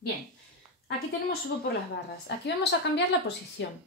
Bien, aquí tenemos subo por las barras. Aquí vamos a cambiar la posición.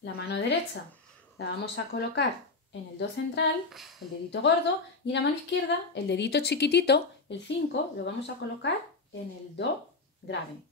La mano derecha la vamos a colocar en el do central, el dedito gordo, y la mano izquierda, el dedito chiquitito, el 5, lo vamos a colocar en el do grave.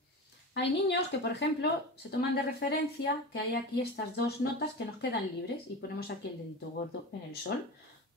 Hay niños que, por ejemplo, se toman de referencia que hay aquí estas dos notas que nos quedan libres y ponemos aquí el dedito gordo en el sol.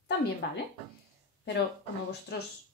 También vale, pero como vosotros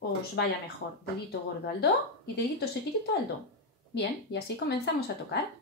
os vaya mejor. Dedito gordo al do y dedito chiquitito al do. Bien, y así comenzamos a tocar.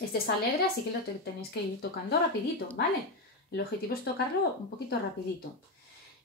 Este es alegre, así que lo tenéis que ir tocando rapidito, ¿vale? El objetivo es tocarlo un poquito rapidito.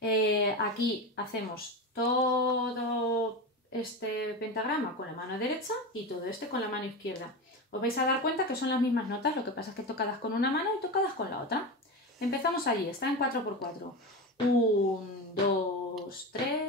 Eh, aquí hacemos todo este pentagrama con la mano derecha y todo este con la mano izquierda. Os vais a dar cuenta que son las mismas notas, lo que pasa es que tocadas con una mano y tocadas con la otra. Empezamos allí, está en 4x4. 1, 2, 3,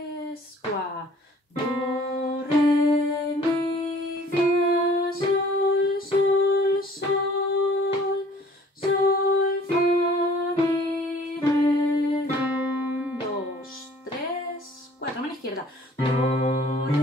3, 4. Mano izquierda. Do, re,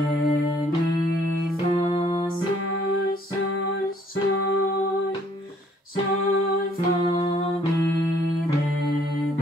mi, fa, sol, sol, sol, sol, fa, mi, re,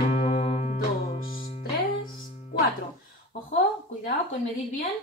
do, 2, 3, 4. Ojo, cuidado con medir bien.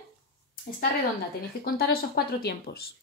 Está redonda, tenéis que contar esos cuatro tiempos.